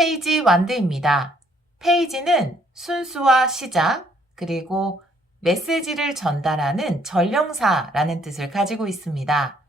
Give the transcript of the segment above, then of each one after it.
페이지 완드입니다. 페이지는 순수와 시작, 그리고 메시지를 전달하는 전령사라는 뜻을 가지고 있습니다.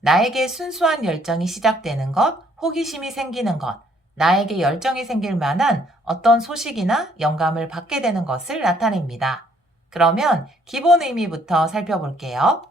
나에게 순수한 열정이 시작되는 것, 호기심이 생기는 것, 나에게 열정이 생길 만한 어떤 소식이나 영감을 받게 되는 것을 나타냅니다. 그러면 기본 의미부터 살펴볼게요.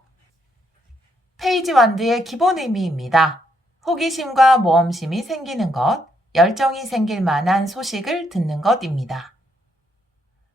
페이지 완드의 기본 의미입니다. 호기심과 모험심이 생기는 것, 열정이 생길 만한 소식을 듣는 것입니다.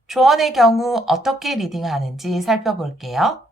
조언의 경우 어떻게 리딩하는지 살펴볼게요.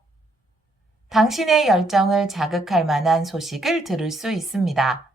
당신의 열정을 자극할 만한 소식을 들을 수 있습니다.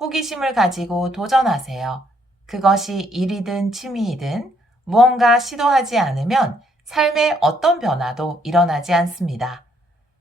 호기심을 가지고 도전하세요. 그것이 일이든 취미이든 무언가 시도하지 않으면 삶의 어떤 변화도 일어나지 않습니다.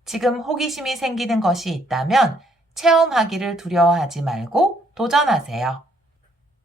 지금 호기심이 생기는 것이 있다면 체험하기를 두려워하지 말고 도전하세요.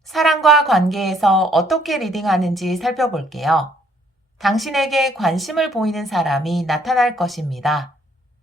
사랑과 관계에서 어떻게 리딩하는지 살펴볼게요. 당신에게 관심을 보이는 사람이 나타날 것입니다.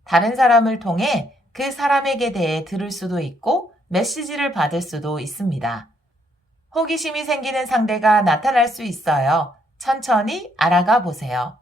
다른 사람을 통해 그 사람에게 대해 들을 수도 있고 메시지를 받을 수도 있습니다. 호기심이 생기는 상대가 나타날 수 있어요. 천천히 알아가 보세요.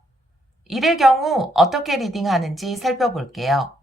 이럴 경우 어떻게 리딩하는지 살펴볼게요.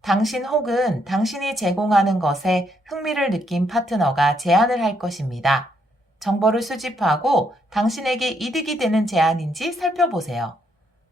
당신 혹은 당신이 제공하는 것에 흥미를 느낀 파트너가 제안을 할 것입니다. 정보를 수집하고 당신에게 이득이 되는 제안인지 살펴보세요.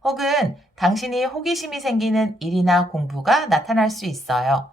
혹은 당신이 호기심이 생기는 일이나 공부가 나타날 수 있어요.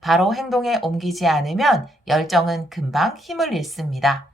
바로 행동에 옮기지 않으면 열정은 금방 힘을 잃습니다.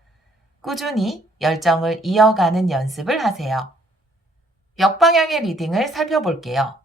꾸준히 열정을 이어가는 연습을 하세요. 역방향의 리딩을 살펴볼게요.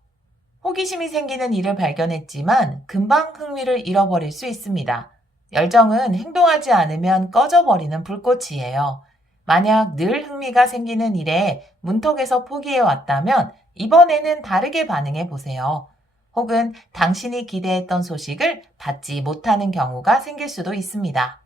호기심이 생기는 일을 발견했지만 금방 흥미를 잃어버릴 수 있습니다. 열정은 행동하지 않으면 꺼져버리는 불꽃이에요. 만약 늘 흥미가 생기는 일에 문턱에서 포기해 왔다면 이번에는 다르게 반응해 보세요. 혹은 당신이 기대했던 소식을 받지 못하는 경우가 생길 수도 있습니다.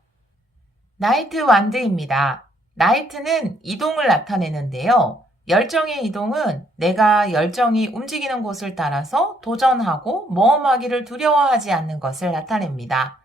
나이트 완드입니다. 나이트는 이동을 나타내는데요. 열정의 이동은 내가 열정이 움직이는 곳을 따라서 도전하고 모험하기를 두려워하지 않는 것을 나타냅니다.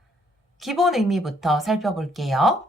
기본 의미부터 살펴볼게요.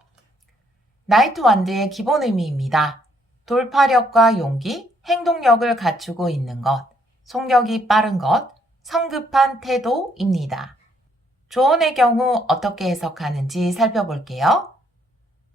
나이트 완드의 기본 의미입니다. 돌파력과 용기, 행동력을 갖추고 있는 것, 속력이 빠른 것, 성급한 태도입니다. 조언의 경우 어떻게 해석하는지 살펴볼게요.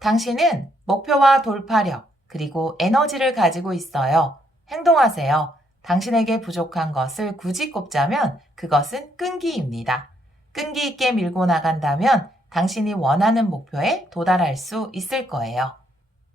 당신은 목표와 돌파력, 그리고 에너지를 가지고 있어요. 행동하세요. 당신에게 부족한 것을 굳이 꼽자면 그것은 끈기입니다. 끈기 있게 밀고 나간다면 당신이 원하는 목표에 도달할 수 있을 거예요.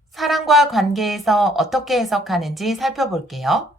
사랑과 관계에서 어떻게 해석하는지 살펴볼게요.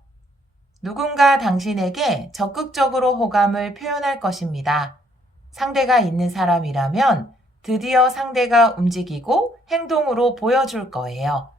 누군가 당신에게 적극적으로 호감을 표현할 것입니다. 상대가 있는 사람이라면 드디어 상대가 움직이고 행동으로 보여줄 거예요.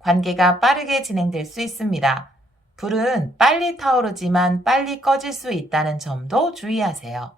관계가 빠르게 진행될 수 있습니다. 불은 빨리 타오르지만 빨리 꺼질 수 있다는 점도 주의하세요.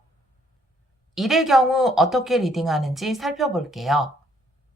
이럴 경우 어떻게 리딩하는지 살펴볼게요.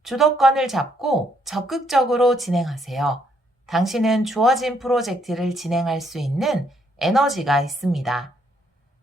주도권을 잡고 적극적으로 진행하세요. 당신은 주어진 프로젝트를 진행할 수 있는 에너지가 있습니다.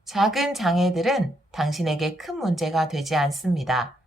작은 장애들은 당신에게 큰 문제가 되지 않습니다.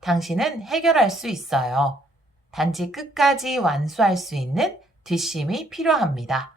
당신은 해결할 수 있어요. 단지 끝까지 완수할 수 있는 뒷심이 필요합니다.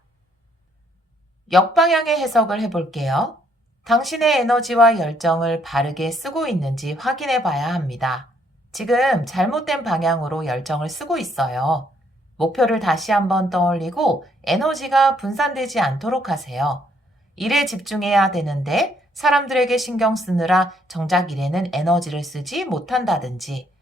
역방향의 해석을 해볼게요. 당신의 에너지와 열정을 바르게 쓰고 있는지 확인해 봐야 합니다. 지금 잘못된 방향으로 열정을 쓰고 있어요. 목표를 다시 한번 떠올리고 에너지가 분산되지 않도록 하세요. 일에 집중해야 되는데 사람들에게 신경 쓰느라 정작 일에는 에너지를 쓰지 못한다든지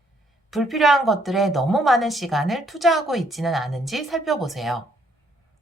불필요한 것들에 너무 많은 시간을 투자하고 있지는 않은지 살펴보세요.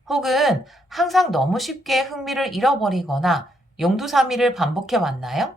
혹은 항상 너무 쉽게 흥미를 잃어버리거나 용두사미를 반복해 왔나요?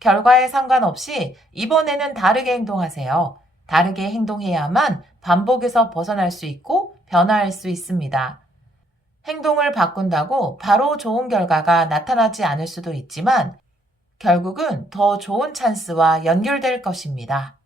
결과에 상관없이 이번에는 다르게 행동하세요. 다르게 행동해야만 반복에서 벗어날 수 있고 변화할 수 있습니다. 행동을 바꾼다고 바로 좋은 결과가 나타나지 않을 수도 있지만 결국은 더 좋은 찬스와 연결될 것입니다.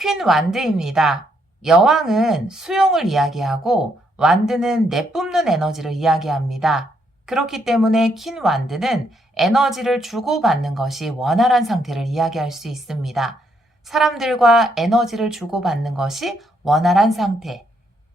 퀸 완드입니다. 여왕은 수용을 이야기하고 완드는 내뿜는 에너지를 이야기합니다. 그렇기 때문에 퀸 완드는 에너지를 주고받는 것이 원활한 상태를 이야기할 수 있습니다. 사람들과 에너지를 주고받는 것이 원활한 상태.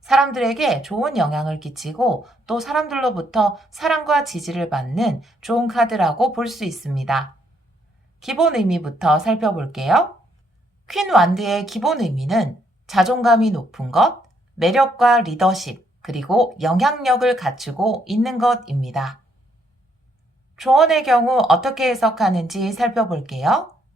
사람들에게 좋은 영향을 끼치고 또 사람들로부터 사랑과 지지를 받는 좋은 카드라고 볼 수 있습니다. 기본 의미부터 살펴볼게요. 퀸 완드의 기본 의미는 자존감이 높은 것, 매력과 리더십, 그리고 영향력을 갖추고 있는 것입니다. 조언의 경우 어떻게 해석하는지 살펴볼게요.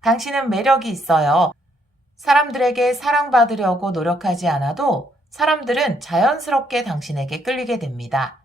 당신은 매력이 있어요. 사람들에게 사랑받으려고 노력하지 않아도 사람들은 자연스럽게 당신에게 끌리게 됩니다.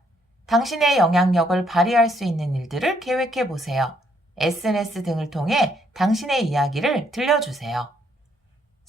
당신의 영향력을 발휘할 수 있는 일들을 계획해 보세요. SNS 등을 통해 당신의 이야기를 들려주세요.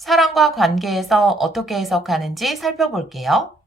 사랑과 관계에서 어떻게 해석하는지 살펴볼게요.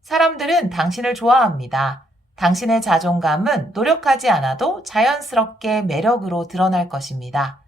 사람들은 당신을 좋아합니다. 당신의 자존감은 노력하지 않아도 자연스럽게 매력으로 드러날 것입니다.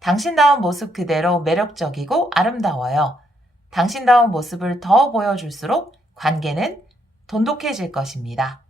당신다운 모습 그대로 매력적이고 아름다워요. 당신다운 모습을 더 보여줄수록 관계는 돈독해질 것입니다.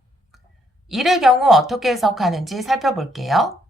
이의 경우 어떻게 해석하는지 살펴볼게요.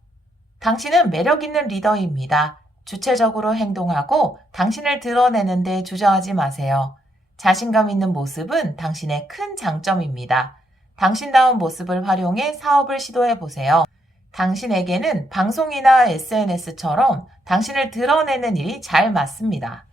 당신은 매력 있는 리더입니다. 주체적으로 행동하고 당신을 드러내는데 주저하지 마세요. 자신감 있는 모습은 당신의 큰 장점입니다. 당신다운 모습을 활용해 사업을 시도해 보세요. 당신에게는 방송이나 SNS처럼 당신을 드러내는 일이 잘 맞습니다.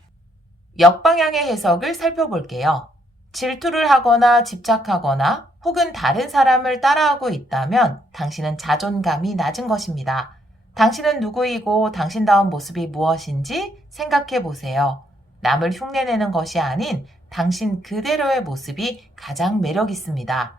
역방향의 해석을 살펴볼게요. 질투를 하거나 집착하거나 혹은 다른 사람을 따라하고 있다면 당신은 자존감이 낮은 것입니다. 당신은 누구이고 당신다운 모습이 무엇인지 생각해 보세요. 남을 흉내내는 것이 아닌 당신 그대로의 모습이 가장 매력 있습니다.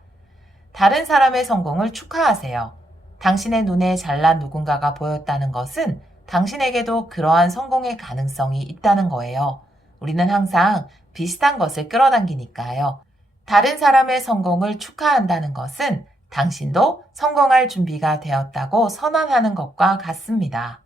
다른 사람의 성공을 축하하세요. 당신의 눈에 잘난 누군가가 보였다는 것은 당신에게도 그러한 성공의 가능성이 있다는 거예요. 우리는 항상 비슷한 것을 끌어당기니까요. 다른 사람의 성공을 축하한다는 것은 당신도 성공할 준비가 되었다고 선언하는 것과 같습니다.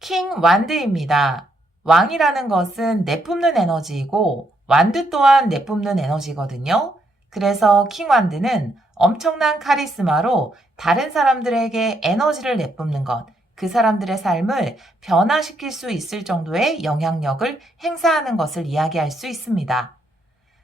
킹 완드입니다. 왕이라는 것은 내뿜는 에너지이고 완드 또한 내뿜는 에너지거든요. 그래서 킹 완드는 엄청난 카리스마로 다른 사람들에게 에너지를 내뿜는 것, 그 사람들의 삶을 변화시킬 수 있을 정도의 영향력을 행사하는 것을 이야기할 수 있습니다.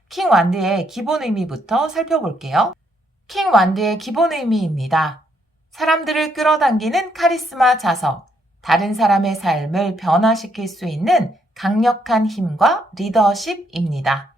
킹 완드의 기본 의미부터 살펴볼게요. 킹 완드의 기본 의미입니다. 사람들을 끌어당기는 카리스마 자석, 다른 사람의 삶을 변화시킬 수 있는 강력한 힘과 리더십입니다.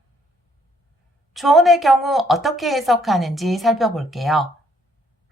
조언의 경우 어떻게 해석하는지 살펴볼게요.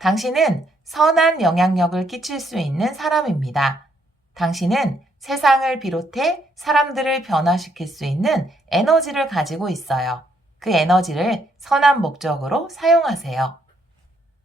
당신은 선한 영향력을 끼칠 수 있는 사람입니다. 당신은 세상을 비롯해 사람들을 변화시킬 수 있는 에너지를 가지고 있어요. 그 에너지를 선한 목적으로 사용하세요.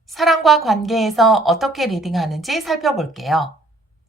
사랑과 관계에서 어떻게 리딩하는지 살펴볼게요.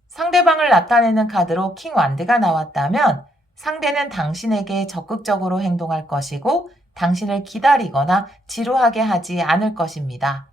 상대방을 나타내는 카드로 킹 완드가 나왔다면 상대는 당신에게 적극적으로 행동할 것이고 당신을 기다리거나 지루하게 하지 않을 것입니다.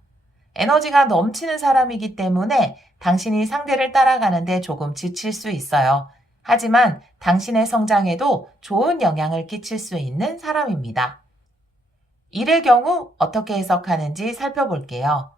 에너지가 넘치는 사람이기 때문에 당신이 상대를 따라가는데 조금 지칠 수 있어요. 하지만 당신의 성장에도 좋은 영향을 끼칠 수 있는 사람입니다. 일의 경우 어떻게 해석하는지 살펴볼게요.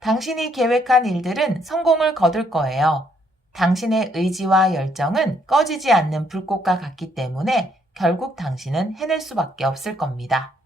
당신이 계획한 일들은 성공을 거둘 거예요. 당신의 의지와 열정은 꺼지지 않는 불꽃과 같기 때문에 결국 당신은 해낼 수밖에 없을 겁니다.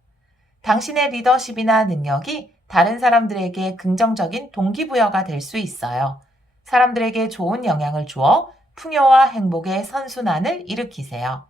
당신의 리더십이나 능력이 다른 사람들에게 긍정적인 동기부여가 될 수 있어요. 사람들에게 좋은 영향을 주어 풍요와 행복의 선순환을 일으키세요.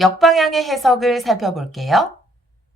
역방향의 해석을 살펴볼게요.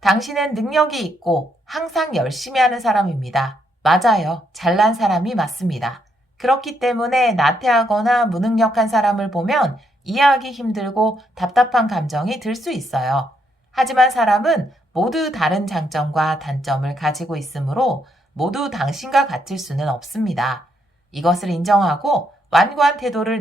당신은 능력이 있고 항상 열심히 하는 사람입니다. 맞아요. 잘난 사람이 맞습니다. 그렇기 때문에 나태하거나 무능력한 사람을 보면 이해하기 힘들고 답답한 감정이 들 수 있어요. 하지만 사람은 모두 다른 장점과 단점을 가지고 있으므로 모두 당신과 같을 수는 없습니다. 이것을 인정하고 완고한 태도를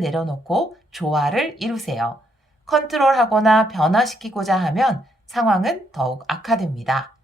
내려놓고 조화를 이루세요. 컨트롤하거나 변화시키고자 하면 상황은 더욱 악화됩니다.